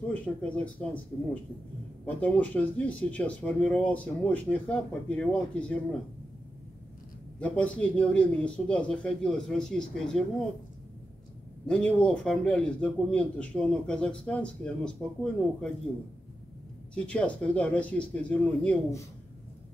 восточно-казахстанский мощный, потому что здесь сейчас сформировался мощный хаб по перевалке зерна. До последнего времени сюда заходилось российское зерно, на него оформлялись документы, что оно казахстанское, оно спокойно уходило. Сейчас, когда российское зерно не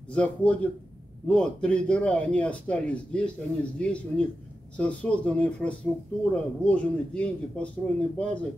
заходит, но трейдера, они остались здесь, они здесь, у них создана инфраструктура, вложены деньги, построены базы,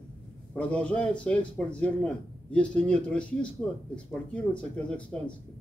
продолжается экспорт зерна. Если нет российского, экспортируется казахстанское.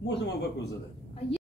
Можно вам вопрос задать?